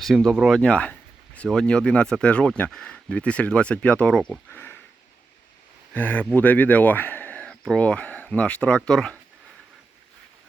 Всім доброго дня. Сьогодні 11 жовтня 2025 року. Е, Буде відео про наш трактор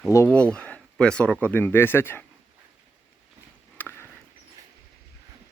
Ловол P4110.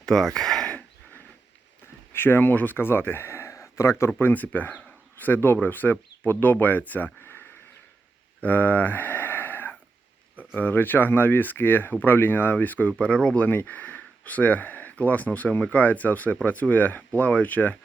Так. Що я можу сказати? Трактор, в принципі, все добре, все подобається. Е, речаг навіски, управління навіскою перероблений. Все класно, все вмикається, все працює, плаваюче,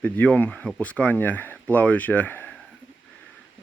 підйом, опускання, плаваюче.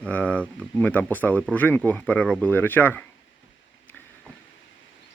Е, Ми там поставили пружинку, переробили речаг.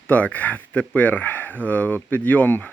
Так, тепер е, підйом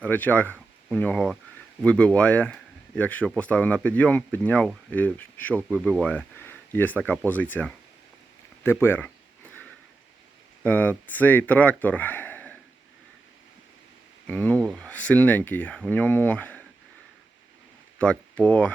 речаг у нього вибиває. Якщо поставив на підйом, підняв і щелк вибиває. Є така позиція. Тепер Е, Цей трактор ну, сильненький. У ньому так по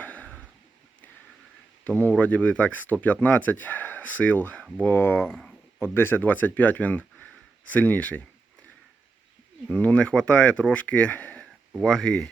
тому вроді би так 115 сил, бо от 10-25 він сильніший. Ну, не вистачає трошки ваги.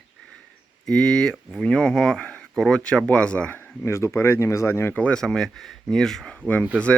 І в нього коротша база між передніми і задніми колесами, ніж у МТЗ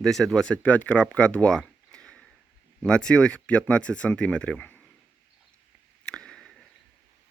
1025.2 на цілих 15 см.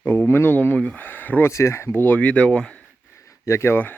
У минулому році було відео, як я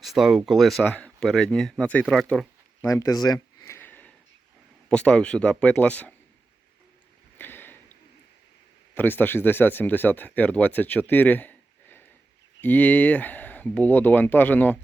ставив колеса передні на цей трактор на МТЗ. Поставив сюди Петлас 360-70 R24 і було довантажено,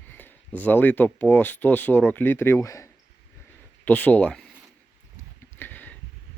залито по 140 літрів тосола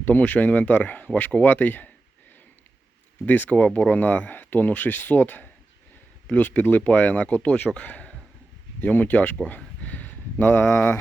тому що інвентар важкуватий. Дискова борона тонну 600, плюс підлипає на коточок. Йому тяжко. На,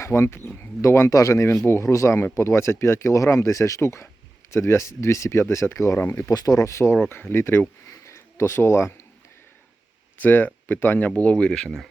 довантажений він був грузами по 25 кг, 10 штук, це 250 кг, і по 140 літрів тосола. Це питання було вирішене.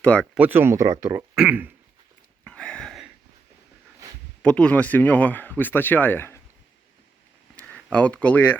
Так, по цьому трактору. Потужності в нього вистачає. А от коли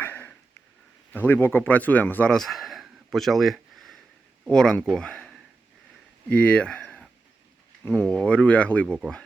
глибоко працюємо, зараз почали оранку і ну, орю я глибоко.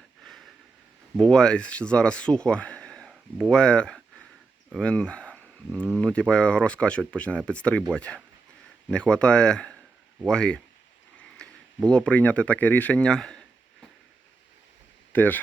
Буває зараз сухо, буває він ну, типа, розкачувати починає, підстрибувати. Не вистачає ваги. Було прийнято таке рішення. Теж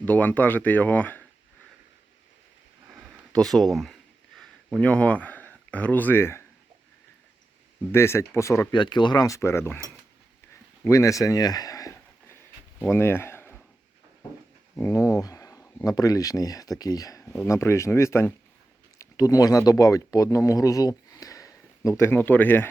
довантажити його тосолом. У нього грузи 10 по 45 кг спереду. Винесені вони ну, на приличний такий, на приличну відстань. Тут можна додати по одному грузу. Ну, в техноторгі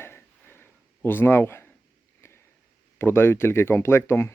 узнав, продають тільки комплектом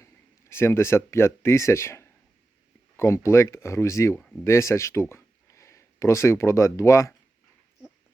75 тисяч комплект грузів 10 штук. Просив продати 2,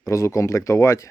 розукомплектувати.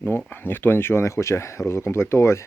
Ну, ніхто нічого не хоче розукомплектувати.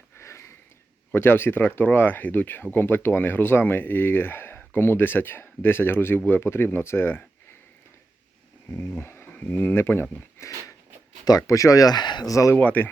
Хоча всі трактора йдуть укомплектовані грузами і кому 10 10 грузів буде потрібно, це ну, непонятно. Так, почав я заливати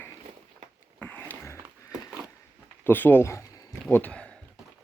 тосол. От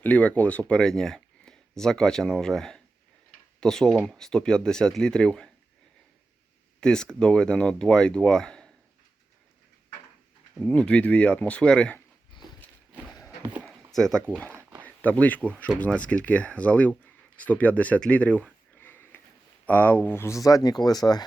ліве колесо переднє закачано вже тосолом 150 літрів. Тиск доведено 2,2 ну, 2,2 атмосфери. Це таку табличку, щоб знати, скільки залив. 150 літрів. А в задні колеса е,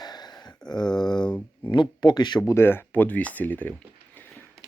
ну, поки що буде по 200 літрів.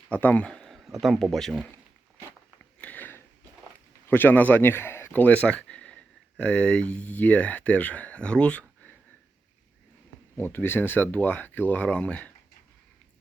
А там, а там побачимо. Хоча на задніх колесах е, є теж груз. От 82 кілограми.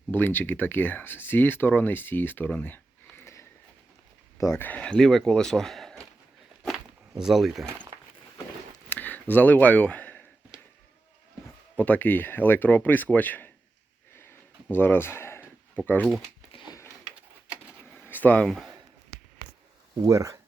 Блинчики такі з цієї сторони, з цієї сторони. Так, ліве колесо залите. Заливаю отакий електрооприскувач. Зараз покажу. Ставимо вверх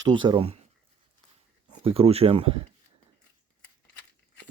штуцером. Викручуємо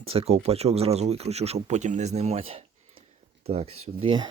Це ковпачок зразу викручу, щоб потім не знімати. Так, сюди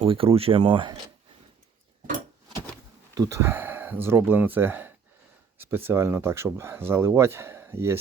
викручуємо. Тут зроблено це спеціально так, щоб заливати. Є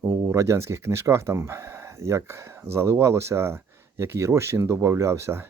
у радянських книжках там як заливалося, який розчин додавався.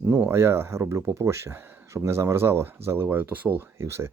Ну, а я роблю попроще, щоб не замерзало, заливаю тосол і все.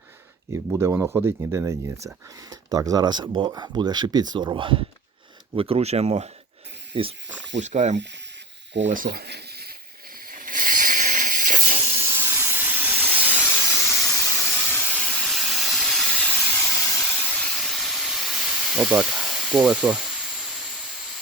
І буде воно ходити, ніде не дінеться. Так, зараз, бо буде шипіти здорово. Викручуємо і спускаємо колесо. Отак, колесо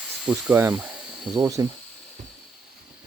спускаємо зовсім.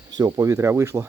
Все, повітря вийшло.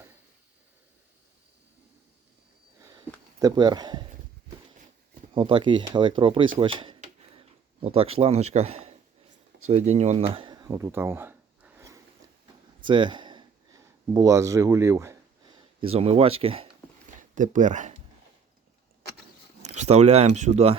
Тепер отакий електрооприскувач. Отак шлангочка соєдинена. Отут там. Це була з Жигулів із омивачки. Тепер вставляємо сюди.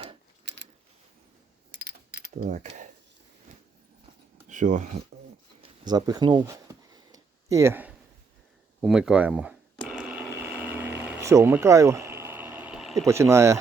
Так. Все, запихнув і вмикаємо. Все, вмикаю і починає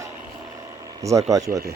закачувати.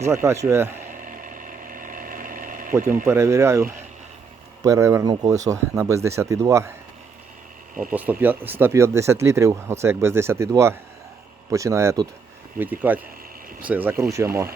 Закачує, потім перевіряю, переверну колесо на без 10,2. Ото 150 літрів, оце як без 10,2 починає тут витікати. Все, закручуємо,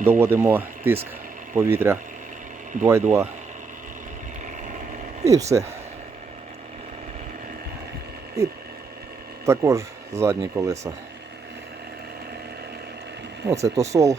доводимо тиск повітря 2,2. І все. І також задні колеса. Оце тосол.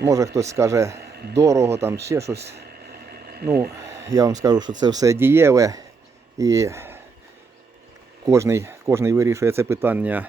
Може хтось скаже дорого, там ще щось. Ну, я вам скажу, що це все дієве і кожний, кожний вирішує це питання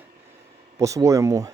по-своєму.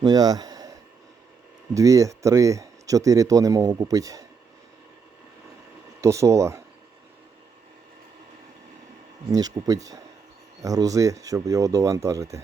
Ну я 2, 3, 4 тони можу купити тосола, ніж купити грузи, щоб його довантажити.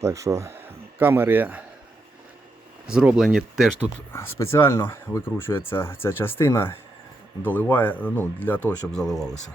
Так що камери зроблені теж тут спеціально, викручується ця частина, доливає, ну, для того, щоб заливалося.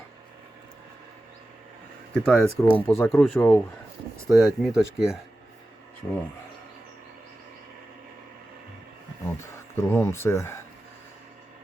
Китаєць кругом позакручував, стоять міточки, що от, кругом все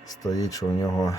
стоїть, що у нього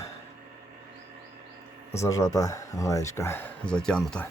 зажата гаєчка затягнута.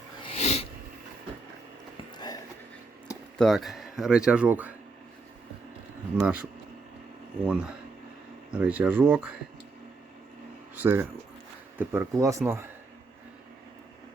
Так, рычажок наш он рычажок. Все тепер класно.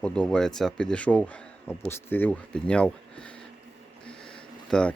Подобається. Підійшов, опустив, підняв. Так.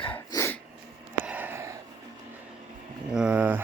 Е,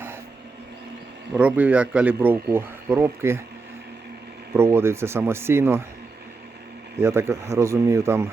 Робив я калібровку коробки, проводив це самостійно. Я так розумію, там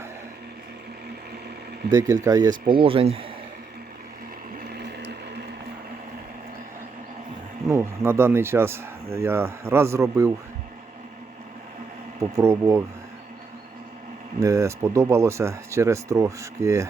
декілька є положень. Ну, на даний час я раз зробив, попробував, не сподобалося через трошки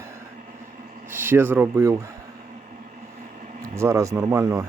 ще зробив. Зараз нормально.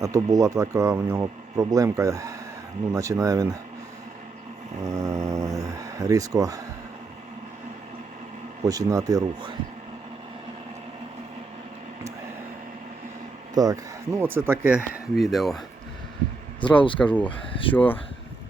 А то була така у нього проблемка. Ну, починає він е- різко починати рух. Так, ну оце таке відео. Зразу скажу, що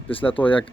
після того, як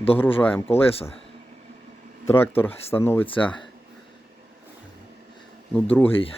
догружаємо колеса, трактор становиться ну, другий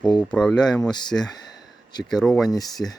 по управляємості чи керованісті.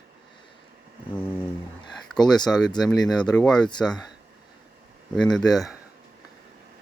Колеса від землі не одриваються, він іде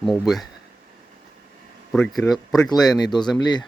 мов би приклеєний до землі.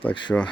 Так що,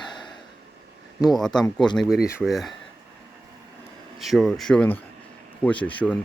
ну, а там кожен вирішує, що, що він хоче, що він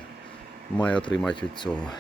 має отримати від цього.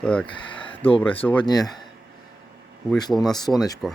Так, добре, сьогодні вийшло в нас сонечко.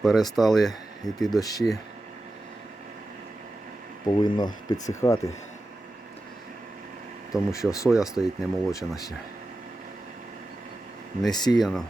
Перестали йти дощі. Повинно підсихати. Тому що соя стоїть не молочена ще. Не сіяно.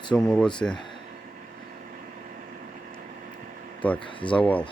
В цьому році так, завал.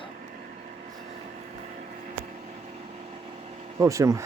В общем,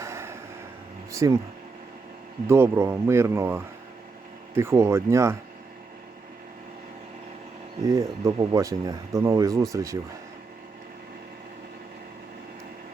всім доброго, мирного, тихого дня. І до побачення, до нових зустрічей.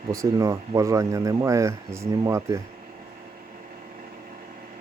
Бо сильно бажання немає знімати.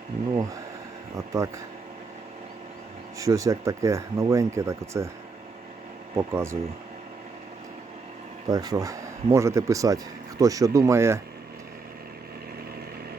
Ну, а так, щось як таке новеньке, так оце показую. Так що можете писати, хто що думає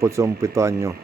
по цьому питанню.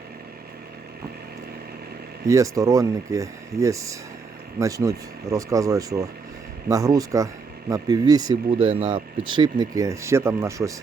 Є сторонники, є, почнуть розказувати, що нагрузка на піввісі буде, на підшипники, ще там на щось.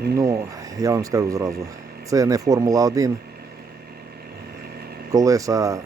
Ну, я вам скажу зразу, це не Формула 1. Колеса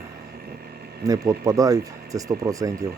не підпадають, це 100%.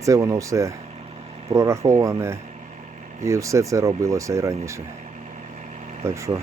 Це воно все прораховане і все це робилося і раніше. Так що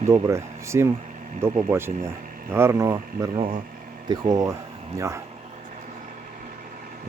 добре, всім до побачення. Гарного, мирного, тихого дня.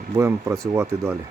Будемо працювати далі.